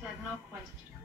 We said no questions.